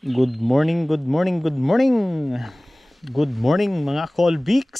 Good morning, good morning, good morning. Good morning mga Colbix.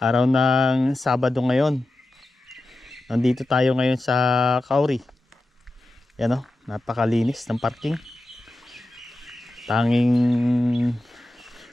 Araw ng Sabado ngayon. Nandito tayo ngayon sa Kauri. Yan o, napakalinis ng parking. Tanging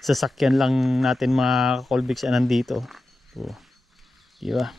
sasakyan lang natin mga Colbix ang nandito. Oh, di ba?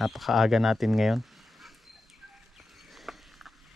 Napakaaga natin ngayon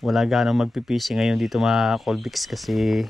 wala ganang magpipisi ngayon dito mga Colbix kasi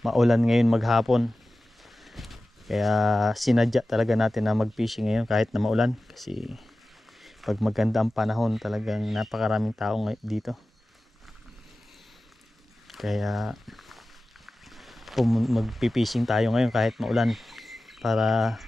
maulan ngayon maghapon. Kaya sinadya talaga natin na magfishing ngayon kahit na maulan kasi pag maganda ang panahon talagang napakaraming tao dito. Kaya magpipishing tayo ngayon kahit maulan para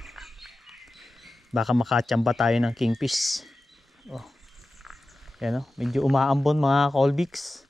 baka makachamba tayo ng kingfish. Oh. Yan o, medyo umaambon mga Colbix.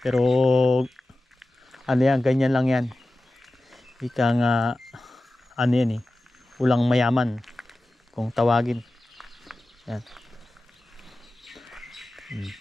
Pero ano yan, ganyan lang yan. Ika nga ano yan eh, ulang mayaman kung tawagin. Yan. Hmm.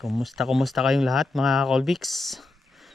Kumusta, kumusta kayong lahat mga Colbix?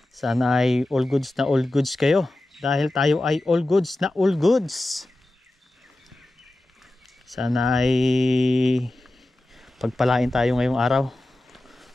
Sana ay all goods na all goods kayo. Dahil tayo ay all goods na all goods. Sana ay pagpalain tayo ngayong araw.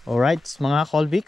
Alright, mga Colbix.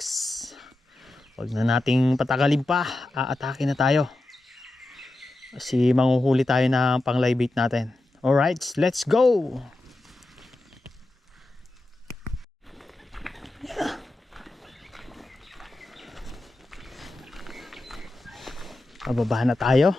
Huwag na nating patagalin pa. Aatake na tayo. Kasi manguhuli tayo ng pang live bait natin. Alright, let's go! Pababa na tayo.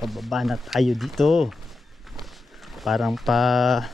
Pababa na tayo dito. Parang pa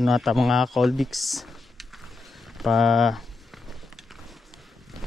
ano ata mga Colbix pa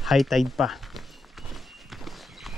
high tide pa.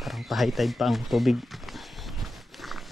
Parang pa high tide pa ang tubig.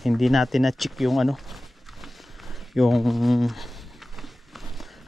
Hindi natin na check yung ano yung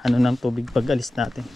ano ng tubig pag alis natin.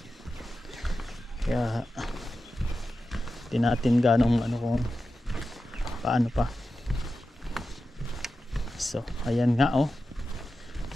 Kaya hindi natin ganong ano kung paano pa. So ayan nga oh.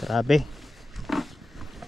Grabe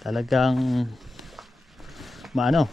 talagang maano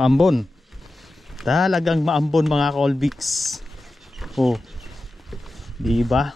maambon. Talagang maambon mga Colbix. Oh. Di ba?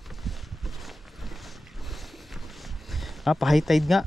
Ah high tide nga.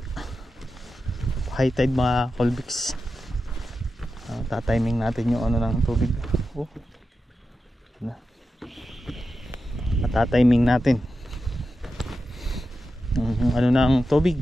High tide mga Colbix. Ah, tatiming natin yung ano ng tubig. Oh. Na. Matatiming natin. Yung ano ng tubig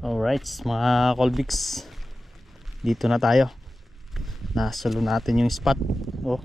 Alright, mga Colbix. Dito na tayo. Nasulo natin yung spot. Oh.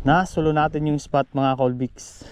Nasulo natin yung spot mga Colbix.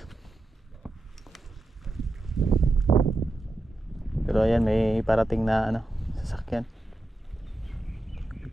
Pero ayan, may parating na ano, sasakyan.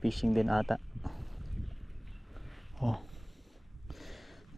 Fishing din ata. Oh.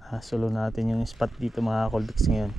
Nasulo natin yung spot dito mga Colbix ngayon.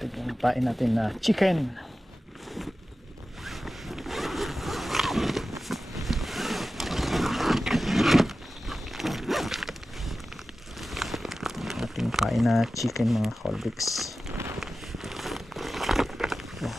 Tingnan pain natin na chicken. Ating pain na chicken mga Colbix. Oh,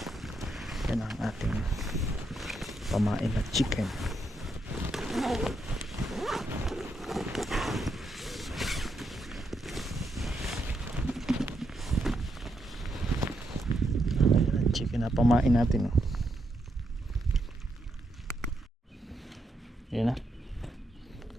yan ang ating pamain na chicken. Ayan, chicken na pamain natin oh. yun na.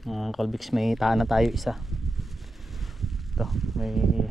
Mga Colbix may taan na tayo isa. Ito may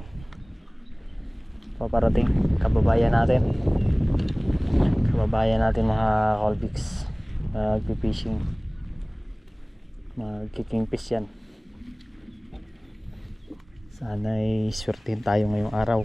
paparating kababayan natin. Kababayan natin mga Colbix magpipishing. Magkikingfish yan. Sana'y swertihin tayo ngayong araw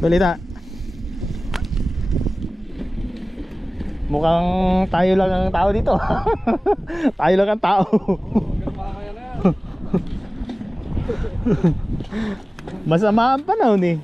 Balita. Mukhang tayo lang ang tao dito. tayo lang ang tao. Masama ang panahon eh.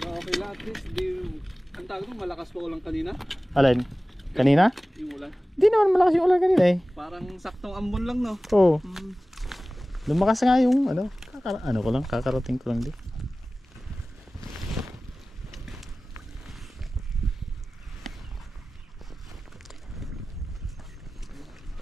Okay lang at least di ang tawag nung malakas pa ulang kanina. Alin? Kanina? Yung ulan. Hindi naman malakas yung ulan kanina eh. Parang saktong ambon lang no. Oo. Hmm. Lumakas nga yung ano, kakara ano ko lang, kakarating ko lang din.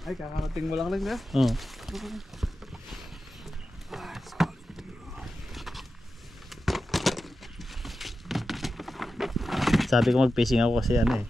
Ay kakarating mo lang rin na. Oo. Sabi ko mag-fishing ako kasi ano eh.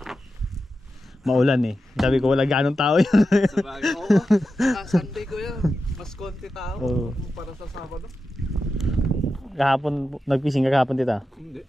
Maulan eh. Sabi ko wala ganong tao yun. Sa bagay. Oo. Sa Sunday ko yan. Mas konti tao. Oo. Para sa Sabado. kahapon, nag-fishing ka kahapon tita. Hindi.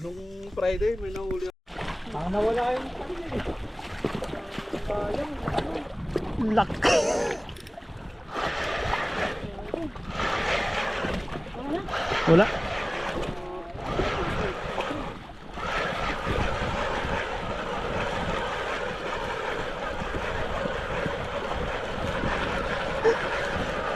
Nung Friday may nahuli ako. Ah, nawala yung kanina eh. Sayang. Lak. Wala.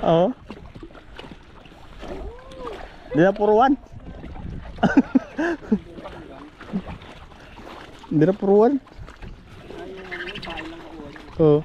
Oo. Hindi na puruan. Na puruan. Oo.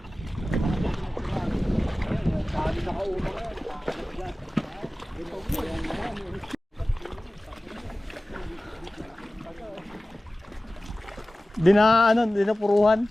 Di na ano, di na.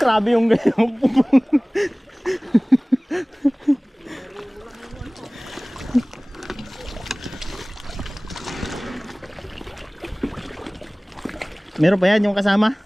Grabe yung ganyan. Meron pa yan yung kasama?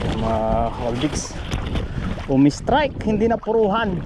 Yung mga Holbix umi-strike, hindi na puruhan.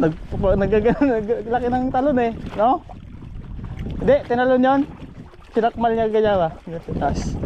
Nag, naglaki ng talon eh no? hindi, tinalon yon sinakmal niya ganyan ba? Taas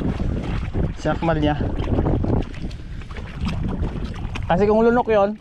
sinakmal niya. Kasi kung lunok yon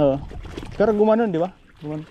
no? Pero gumanon di ba? Gumanon.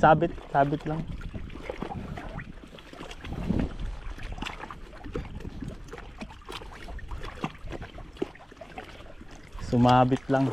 Sabit sabit lang sumabit lang.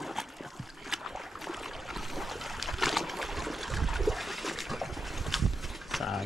Saan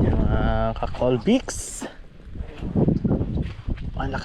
yung mga kakolbix ang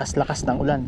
lakas-lakas ng ulan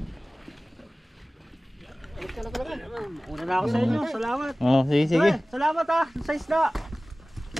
Una na ako sa inyo. Salamat. oh sige sige Salamat ah. Sa isda.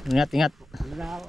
ingat ingat Una na ako.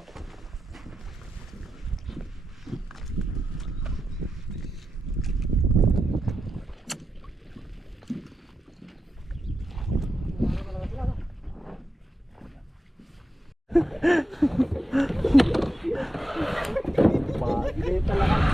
Bagay talaga.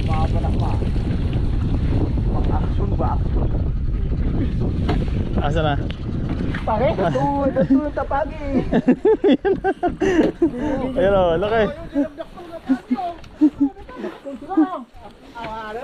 Lumaban pa. Pang-action ba? Action. asa na Pare, ito, ito, ito, tapagi. ayun o laki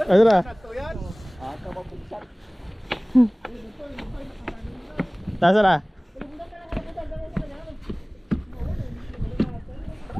asa na nasa na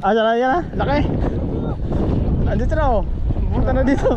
Ano ah, dyan na. Laki. Andito na oh. Punta na dito.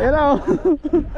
Ayan oh.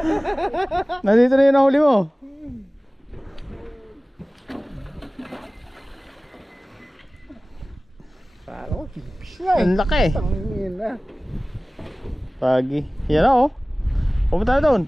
Nandito na yun ang huli mo. Parang tipis na eh. Ang laki. Pagi. Yan na oh. Pupunta na doon.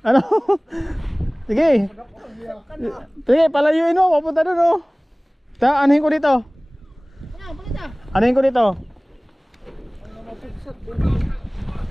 Ano? Sige. Sige, palayuin mo. Pupunta doon oh. Ta, anuhin ko dito. Anuhin ko dito.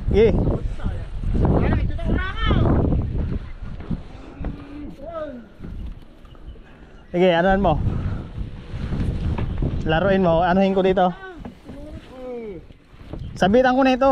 Sige. Sige, anuhan mo. Laruin mo. Anuhin ko dito. Sabitan ko na ito.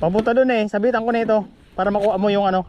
Papunta doon eh. Sabitan ko na ito. Para makuha mo yung ano.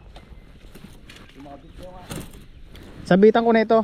Sabitan ko na ito.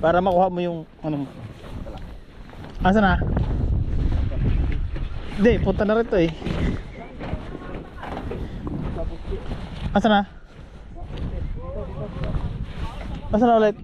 Para makuha mo yung ano. Asa na? Hindi, punta na rito eh. Asa na? Asa na ulit?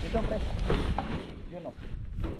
Dito, pre. Yun o.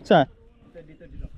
Saan? Dito, dito, dito.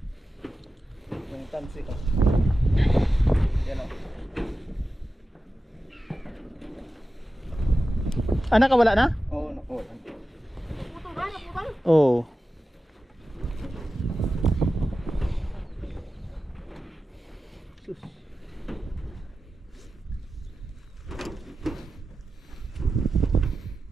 Yung tansi ko. Yan o. Ah, nakawala na? Oo, naku. Oo. Sus.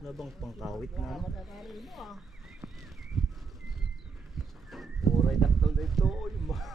Ano bang pangkawit na? ano? Uray daktol na ito. Yung mga...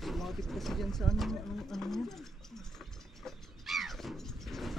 Sumabit kasi dyan sa ano, ano, ano yan.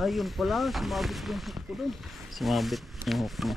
Ayun pala, sumabit yung hook ko dun. Sumabit yung hook mo.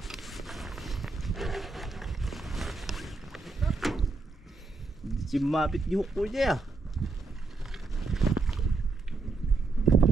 Sumabit yung hook ko dyan.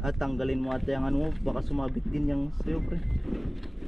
At tanggalin mo ate ang ano mo, baka sumabit din yung sa'yo pre.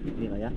Hindi kaya?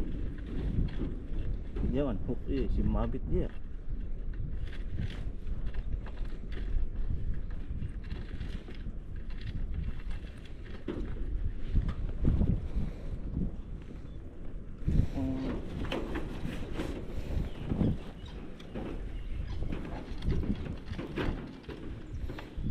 Yan, hook eh, sumabit dyan.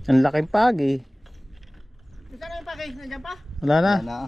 Ang laking pagi. Saan na yung pakay? Nandiyan pa? Wala na. Wala na,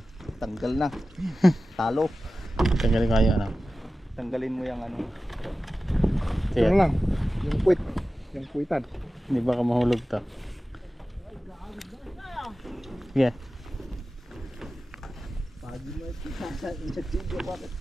tanggal na. Talo. Tanggalin yung ano. Tanggalin mo yung ano. Sige. lang, yung puwit. Yung puwitan. Hindi baka mahulog to. Sige. Pagi mo ito, inatidyo bakit?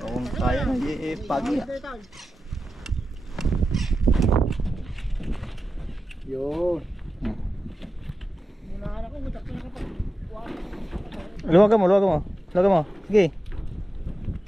Kung kaya na eh, pagi Yun. Muna ka na ko, na kapag. Luwagan mo, luwagan mo. Luwagan mo. Sige.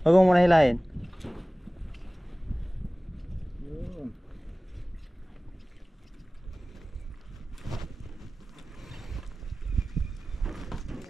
Huwag mo muna hilahin. Yun.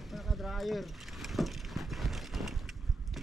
Naka-dryer.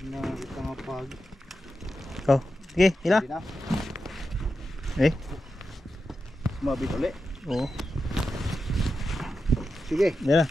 Nakita nga pagi. Go. Sige, hila. Eh. Mabit ulit. Oo. Sige. Hindi na.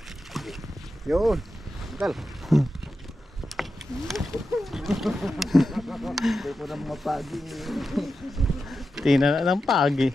Yun. Tanggal. Hindi na mga pagi. Tingnan na ng pagi.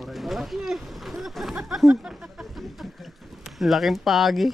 Malaki eh. Laking pagi.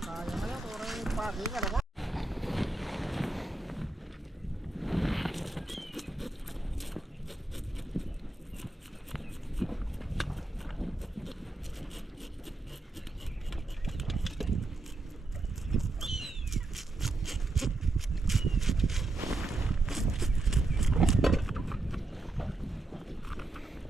Sayang ka lang, kurang yung pakay ka na.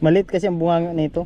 Malit kasi ang bunga nito.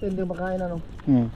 Hindi makain ano. Hmm.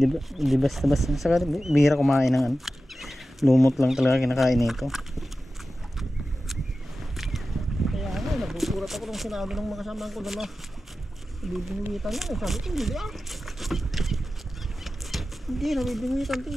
Di ba, di basta basta. Saka bihira kumain ng ano. Lumot lang talaga kinakain nito. Kaya ano, nagugulat ako nung sinabi ng mga kasama ko na bibingitan yun. eh. Sabi ko, hindi ah. Hindi, nabibingitan to.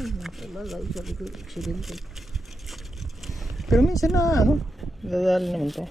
Wala, sabi ko, aksidente. Pero minsan na ano, dadali naman to.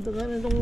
Dagan itong...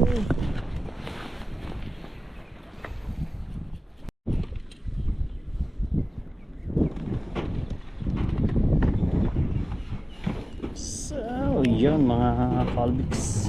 So, yun mga Colbix.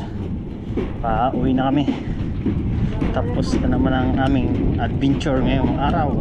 Pauwi na kami. Tapos na naman ang aming adventure ngayong araw.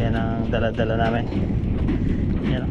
Yan ang dala-dala namin. Yan.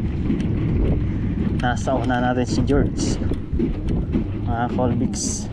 Nasa una natin si George. Mga Colbix.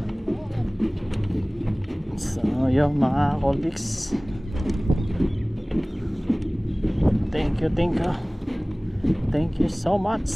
So, yun mga Colbix. Thank you, thank you. Thank you so much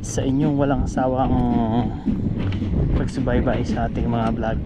sa inyong walang sawang pagsubaybay sa ating mga vlog.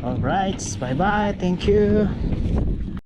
Alright, bye bye. Thank you.